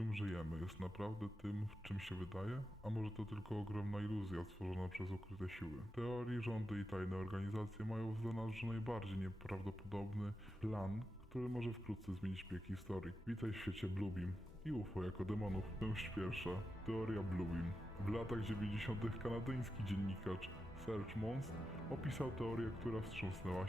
którym żyjemy, jest naprawdę tym, w czym się wydaje? A może to tylko ogromna iluzja stworzona przez ukryte siły? Teorii, rządy i tajne organizacje mają za nas najbardziej nieprawdopodobny plan, który może wkrótce zmienić bieg historii. Witaj w świecie Bluebeam i UFO jako demonów. Część pierwsza. Teoria Bluebeam. W latach 90. kanadyjski dziennikarz Serge Mons opisał teorię, która wstrząsnęła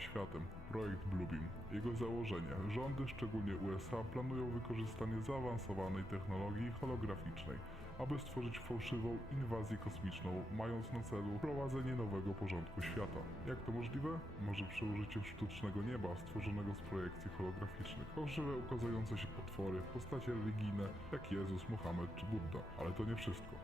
światem. Projekt Bluebeam. Jego założenie. Rządy, szczególnie USA, planują wykorzystanie zaawansowanej technologii holograficznej, aby stworzyć fałszywą inwazję kosmiczną, mając na celu wprowadzenie nowego porządku świata. Jak to możliwe? Może przy użyciu sztucznego nieba stworzonego z projekcji holograficznych. Fałszywe ukazujące się potwory, postacie religijne jak Jezus, Mohamed czy Buddha. Ale to nie wszystko.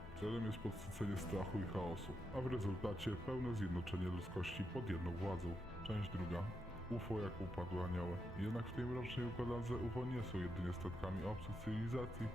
Celem jest podsycenie strachu i chaosu, a w rezultacie pełne zjednoczenie ludzkości pod jedną władzą. Część druga. UFO jako upadłe anioły. Jednak w tej mrocznej układance UFO nie są jedynie statkami obcych cywilizacji,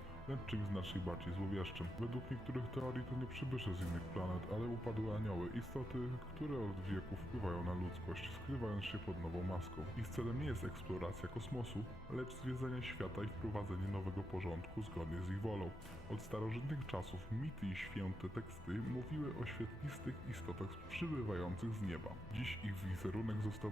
czymś znacznie bardziej złowieszczym. Według niektórych teorii to nie przybysze z innych planet, ale upadłe anioły, istoty, które od wieków wpływają na ludzkość, skrywając się pod nową maską. Ich celem nie jest eksploracja kosmosu, lecz zwiedzanie świata i wprowadzenie nowego porządku zgodnie z ich wolą. Od starożytnych czasów mity i święte teksty mówiły o świetlistych istotach przybywających z nieba. Dziś ich wizerunek został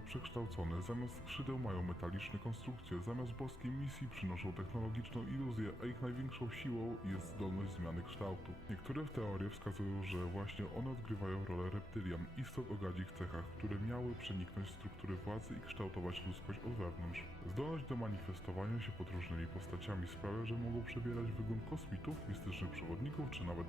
przekształcony, zamiast skrzydeł mają metaliczne konstrukcje, zamiast boskiej misji przynoszą technologiczną iluzję, a ich największą siłą jest zdolność zmiany kształtu. Niektóre teorie wskazują, że właśnie one odgrywają rolę reptylian, istot o gadzich cechach, które miały przeniknąć struktury władzy i kształtować ludzkość od wewnątrz. Zdolność do manifestowania się pod różnymi postaciami sprawia, że mogą przebierać wygląd kosmitów, mistycznych przewodników czy nawet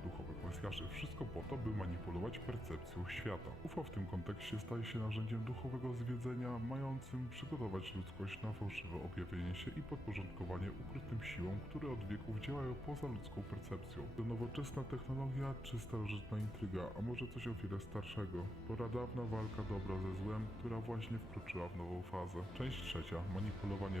duchowych mesjaszy. Wszystko po to, by manipulować percepcją świata. UFO w tym kontekście staje się narzędziem duchowego zwiedzenia, mającym przygotować ludzkość na fałszywe objawienie się i podporządkowanie ukrytym siłom, które od wieków działają poza ludzką percepcją. To nowoczesna technologia czy starożytna intryga, a może coś o wiele starszego. Pora dawna walka dobra ze złem, która właśnie wkroczyła w nową fazę. Część trzecia. Manipulowanie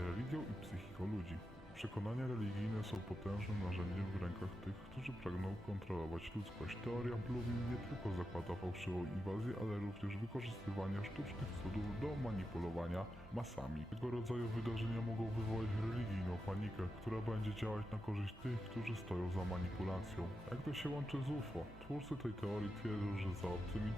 religią i psychiką ludzi. Przekonania religijne są potężnym narzędziem w rękach tych, którzy pragną kontrolować ludzkość. Teoria Bluebeam nie tylko zakłada fałszywą inwazję, ale również wykorzystywania sztucznych cudów do manipulowania masami. Tego rodzaju wydarzenia mogą wywołać religijną panikę, która będzie działać na korzyść tych, którzy stoją za manipulacją. Jak to się łączy z UFO? Twórcy tej teorii twierdzą, że za obcymi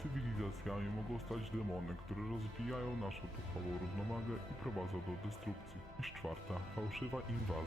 cywilizacjami mogą stać demony, które rozbijają naszą duchową równowagę i prowadzą do destrukcji. Część czwarta. Fałszywa inwazja.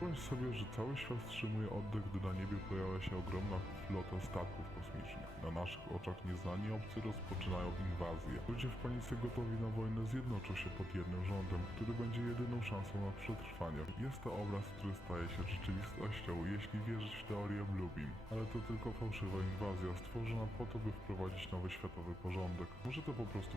Bądź sobie, że cały świat wstrzymuje oddech, gdy na niebie pojawia się ogromna flota statków kosmicznych. Na naszych oczach nieznani obcy rozpoczynają inwazję. Ludzie w panice gotowi na wojnę zjednoczą się pod jednym rządem, który będzie jedyną szansą na przetrwanie. Jest to obraz, który staje się rzeczywistością, jeśli wierzyć w teorię Bluebeam. Ale to tylko fałszywa inwazja, stworzona po to, by wprowadzić nowy światowy porządek. Może to po prostu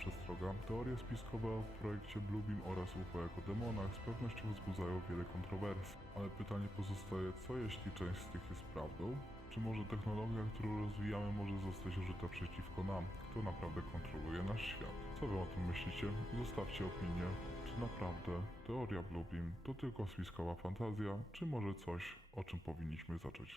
przestroga? Teorie spiskowe o projekcie Bluebeam oraz UFO jako demonach z pewnością wzbudzają wiele kontrowersji. Ale pytanie pozostaje, co jeśli część z tych jest prawdą? Czy może technologia, którą rozwijamy, może zostać użyta przeciwko nam? Kto naprawdę kontroluje nasz świat? Co wy o tym myślicie? Zostawcie opinię. Czy naprawdę teoria Bluebeam to tylko spiskowa fantazja, czy może coś, o czym powinniśmy zacząć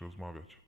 rozmawiać?